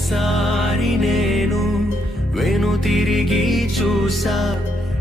ఒక్కసారి నేను వెను తిరిగి చూసా.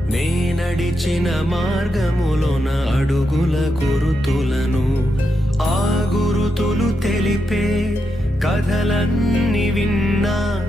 నేనడిచిన మార్గములోన అడుగుల గురుతులను ఆ గురుతులు తెలిపే కథలన్నీ విన్నా.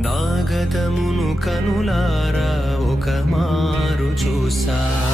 నాగతమును కనులారా ఒక మారు చూసా.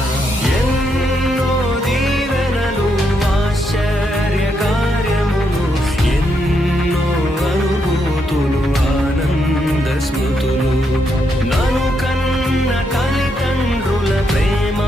ఆనంద నను కన్న తల్లిదండ్రుల ప్రేమ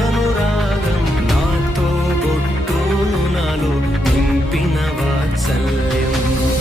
అనురాగం నాతో బొట్టులు నాలో నింపిన వాత్సల్యం.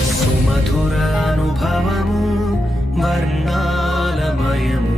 సుమధుర అనుభవము వర్ణాలమయము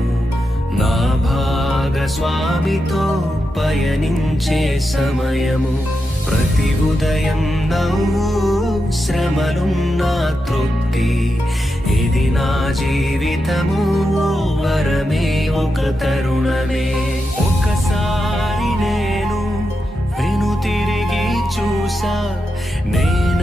నా భాగస్వామితో పయనించే సమయము. ప్రతి ఉదయం నవ్వు శ్రమలున్నా తృప్తి జీవితము వరమే ఒక తరుణమే. ఒకసారి నేను విను తిరిగి చూసా నేను